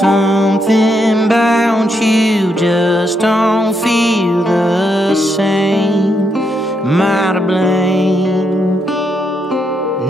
Something about you just don't feel the same. Am I to blame?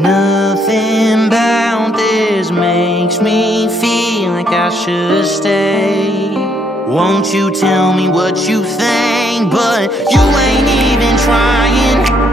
Nothing about this makes me feel like I should stay. Won't you tell me what you think? But you ain't even trying.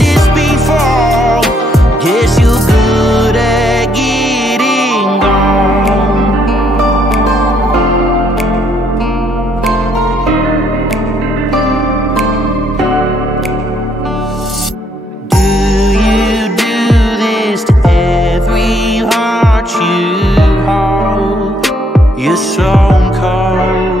so cold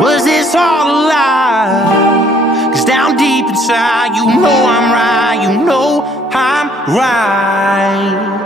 Was this all a lie? Cause down deep inside, you know I'm right, you know I'm right.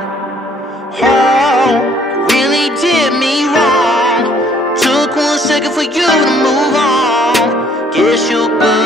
Oh, really did me wrong. Took one second for you to move on. Guess you're good.